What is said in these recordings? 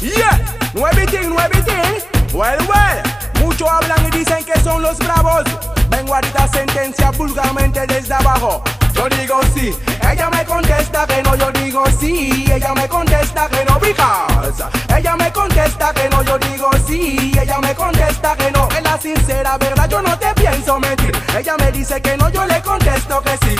Yeah, no everything, no everything. Well, well, muchos hablan y dicen que son los bravos. Vengo a dictar sentencia vulgarmente desde abajo. Yo digo sí, ella me contesta que no, yo digo sí, ella me contesta que no, because ella me contesta que no, yo digo sí, ella me contesta que no, sincera verdad, yo no te pienso mentir. Ella me dice que no, yo le contesto que sí.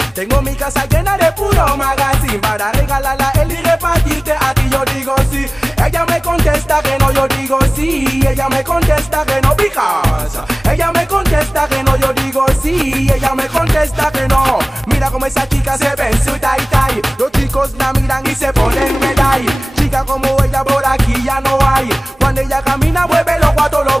Tengo mi casa llena de puro magazine para regalarla él y repartirte a ti, yo digo sí. Ella me contesta que no, yo digo sí, ella me contesta que no, because ella me contesta que no, yo digo sí, ella me contesta que no. Mira como esa chica se ve en su tai tai. Los chicos la miran y se ponen medai. Chica como ella por aquí ya no hay. Cuando ella camina vuelve los cuatro los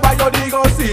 yo digo sí.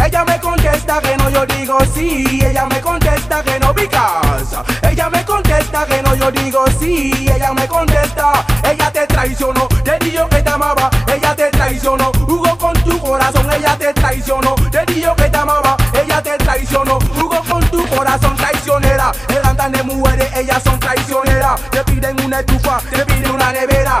Ella me contesta que no, yo digo sí. Ella me contesta que no, because ella me contesta que no, yo digo sí. Ella me contesta, ella te traicionó. Te dijo que te amaba, ella te traicionó. Hugo con tu corazón, ella te traicionó. Te dijo que te amaba, ella te traicionó. Hugo con tu corazón traicionera. El de mujeres, ellas son traicioneras. Te piden una estufa, te piden una nevera.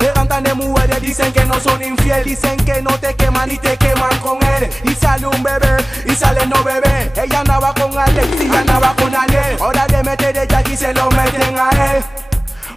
El de mujeres dicen que no son infiel, dicen que no te queman y te queman con. Y sale un bebé, y sale no bebé. Ella andaba con Alex y andaba con Ale. Ahora de meter ella aquí se lo meten a él.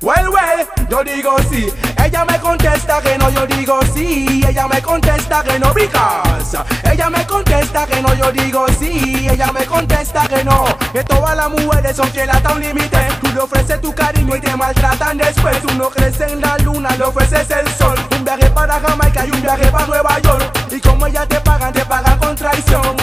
Well, well, yo digo sí. Ella me contesta que no, yo digo sí. Ella me contesta que no, because ella me contesta que no, yo digo sí. Ella me contesta que no. Que todas las mujeres son fieles hasta un límite. Tú le ofreces tu cariño y te maltratan después. Tú no crees en la luna, le ofreces el sol. Un viaje para Jamaica y un viaje para Nueva York. Y como ella te pagan,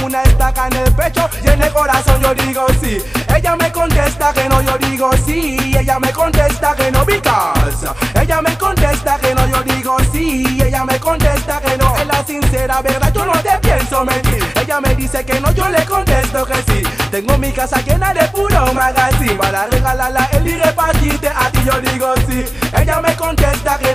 Una estaca en el pecho y en el corazón, yo digo sí. Ella me contesta que no, yo digo sí. Ella me contesta que no, because ella me contesta que no, yo digo sí. Ella me contesta que no, es la sincera verdad, yo no te pienso mentir. Ella me dice que no, yo le contesto que sí. Tengo mi casa llena de puro magazine para regalarla él y repartirte a ti, yo digo sí. Ella me contesta que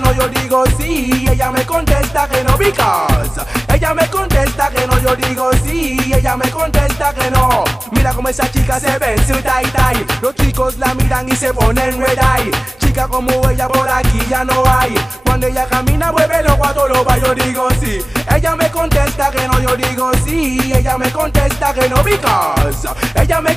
no, yo digo sí. Ella me contesta que no, because ella me contesta que no, yo digo sí. Ella me contesta que no. Mira como esa chica se ve en su tai tai. Los chicos la miran y se ponen red eye. Chica como ella por aquí ya no hay. Cuando ella camina mueve los cuatro los yo digo sí. Ella me contesta que no, yo digo sí. Ella me contesta que no, because ella me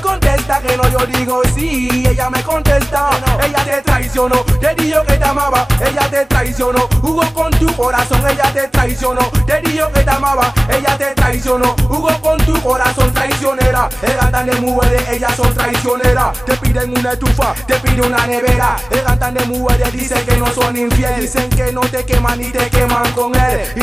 contesta que no, yo digo sí. Ella me contesta, ella te traicionó. Te que te amaba, ella te traicionó. Hugo con tu corazón, ella te traicionó. Te dijo que te amaba, ella te traicionó. Hugo con tu corazón traicionera. El de mujeres, ellas son traicioneras. Te piden una estufa, te piden una nevera. El de mujeres dicen que no son infieles. Dicen que no te queman y te queman con él. Y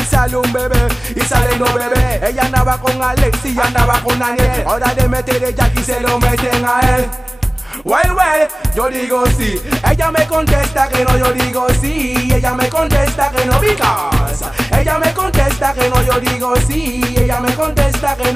sale un bebé, y sale no bebé. Ella andaba con Alex y andaba con Daniel. Ahora de meter ella aquí se lo meten a él. Well, well, yo digo sí. Ella me contesta que no, yo digo sí. Ella me contesta que no, because ella me contesta que no, yo digo sí. Ella me contesta que